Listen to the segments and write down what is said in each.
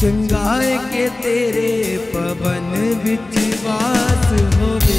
चंगाए के तेरे पवन बिच वास होवे।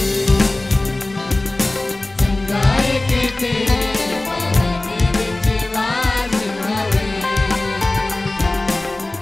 चंगाए के तेरे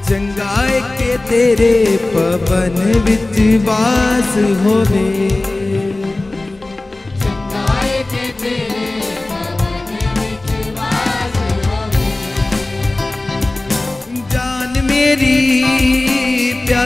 चंगाए के तेरे पवन बिच वास होवे।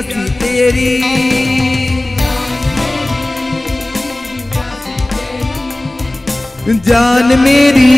प्यासी तेरी। जान मेरी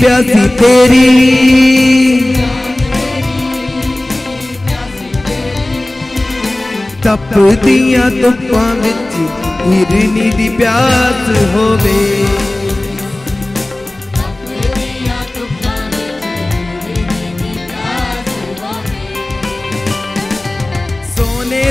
प्यासी तेरी। तप दिया तुप्पा बिच हिरनी दी प्यास होवे।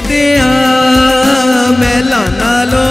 ਦਿਆਂ ਮਹਿਲਾਂ ਨਾਲੋਂ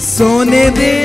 ਸੋਨੇ ਦੇ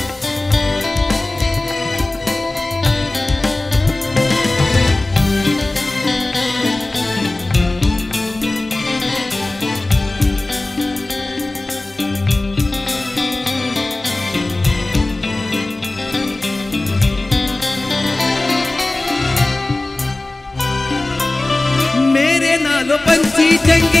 ਨਾਲੋਂ ਪੰਛੀ ਚੰਗੇ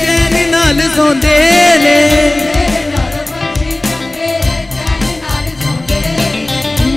ਚੈਨ ਨਾਲ ਸੌਂਦੇ ਨੇ।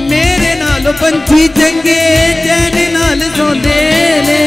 ਮੇਰੇ ਨਾਲੋਂ ਪੰਛੀ ਚੰਗੇ ਚੈਨ ਨਾਲ ਸੌਂਦੇ ਨੇ।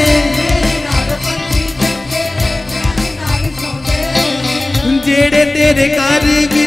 ਜਿਹੜੇ ਤੇਰੇ ਘਰ ਵੀ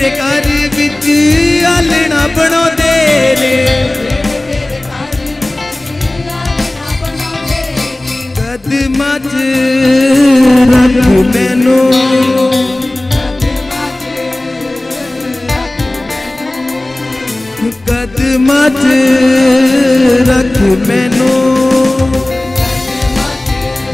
ਤੇਰੇ ਘਰ ਵਿੱਚ ਆਲਣਾ ਬਣਾਉਂਦੇ ਨੇ। ਕਦਮਾਂ 'ਚ ਰੱਖ ਮੈਨੂੰ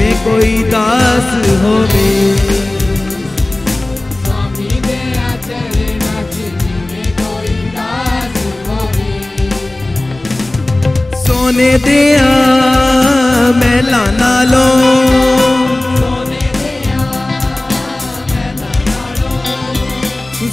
में कोई दास हो होवे। सोने दिया मैं लाना लो।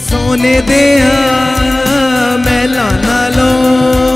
सोने दिया मैं लाना लो।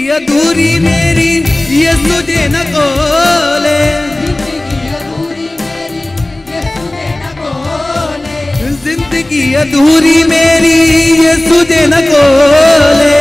ज़िंदगी अधूरी मेरी ये तुझे न कोले ज़िंदगी अधूरी मेरी ये तुझे न कोले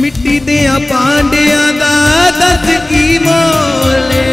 मिट्टी दिया पांडिया का दस की मोले।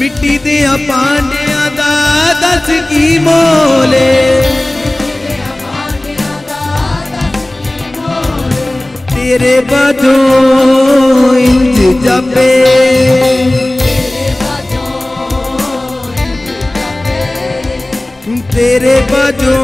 मिट्टी दिया पांडे की मोले तेरे बजो इंज जपे तेरे बजो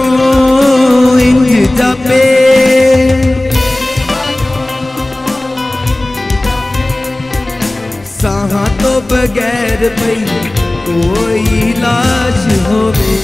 इंज जपे सहा तो बगैर पई कोई इलाज होवे।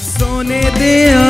सोने दिया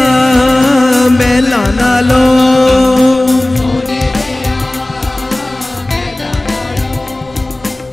मैलाना लो।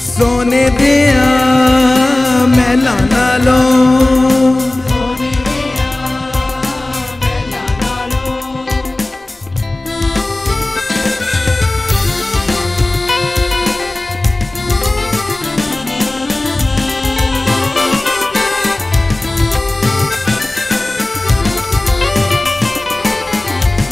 सोने दिया मैलाना लो।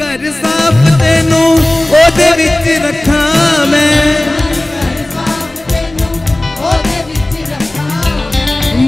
ਮਨ ਸਾਫ਼ ਤੈਨੂੰ ਉਹਦੇ ਵਿੱਚ ਰੱਖਾਂ ਮੈਂ।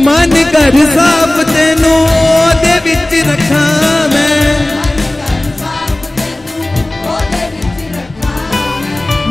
ਮਨ ਕਰ ਸਾਫ਼ ਤੈਨੂੰ ਉਹਦੇ ਵਿੱਚ ਰੱਖਾਂ ਮੈਂ।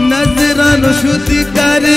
ਨਜ਼ਰਾਂ ਨੂੰ ਸ਼ੁੱਧ ਕਰ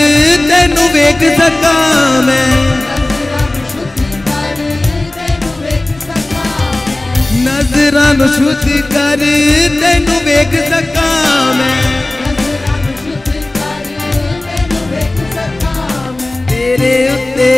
ਤੈਨੂੰ ਵੇਖ ਸਕਾਂ ਮੈਂ। ਨਜ਼ਰਾਂ ਨੂੰ ਸ਼ੁੱਧ ਕਰ ਤੈਨੂੰ ਵੇਖ ਸਕਾਂ ਮੈਂ। ਤੇਰੇ ਉੱਤੇ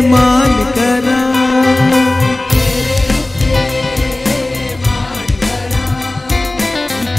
ਮਾਨ ਕਰਾਂ।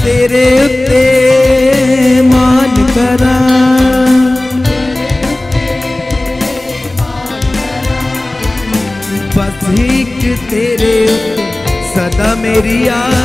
ਤੇਰੇ ਉੱਤੇ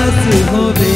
ਮੇਰੀ ਆਸ ਹੋਵੇ।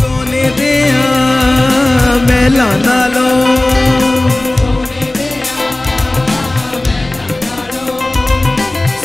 ਸੋਨੇ ਦਿਆਂ ਮਹਿਲਾਂ ਨਾਲੋਂ।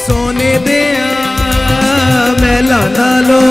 ਸੋਨੇ ਦਿਆਂ ਮਹਿਲਾਂ ਨਾਲੋਂ।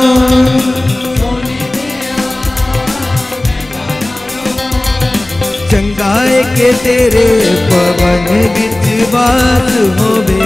आए के तेरे पवन बिच बात होवे।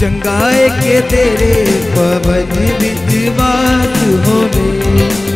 चंगाए के तेरे पवन बिच बात होवे।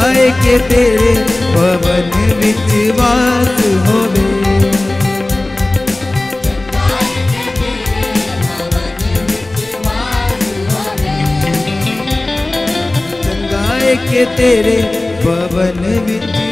जाए के तेरे पवन विश्वास होवे। के तेरे पवन विद्या